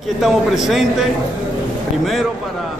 Aquí estamos presentes, primero para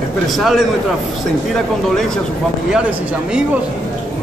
expresarle nuestra sentida condolencia a sus familiares y amigos.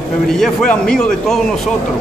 Febrillé fue amigo de todos nosotros,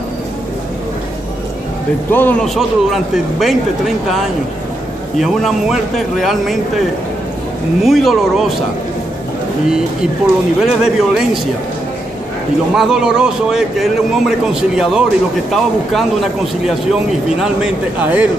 de todos nosotros durante 20, 30 años. Y es una muerte realmente muy dolorosa y, y por los niveles de violencia. Y lo más doloroso es que él es un hombre conciliador y lo que estaba buscando una conciliación y finalmente a él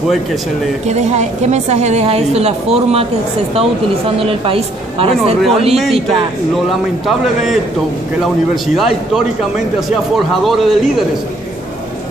fue que se le... ¿Qué, deja, qué mensaje deja Sí. esto en la forma que se está utilizando en el país para Bueno, hacer política? lo lamentable de esto, que la universidad históricamente hacía forjadores de líderes.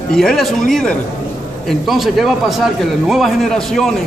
Y él es un líder. Entonces, ¿qué va a pasar? Que las nuevas generaciones,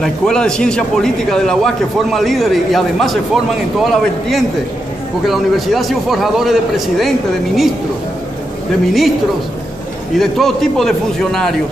la Escuela de Ciencia Política de la UAS, que forma líderes y además se forman en todas las vertientes, porque la universidad ha sido forjadores de presidentes, de ministros, de ministros y de todo tipo de funcionarios,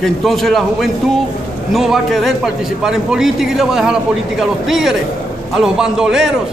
que entonces la juventud no va a querer participar en política y le va a dejar la política a los tigres, a los bandoleros.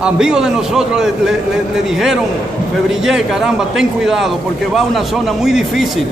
Amigos de nosotros le, le- dijeron, Febrillé, caramba, ten cuidado, porque va a una zona muy difícil,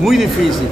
muy difícil.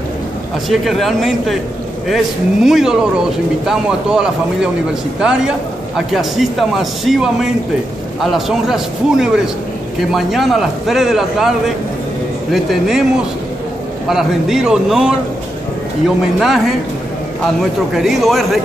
Así es que realmente es muy doloroso. Invitamos a toda la familia universitaria a que asista masivamente a las honras fúnebres que mañana a las 3 de la tarde le tenemos para rendir honor y homenaje a nuestro querido rector.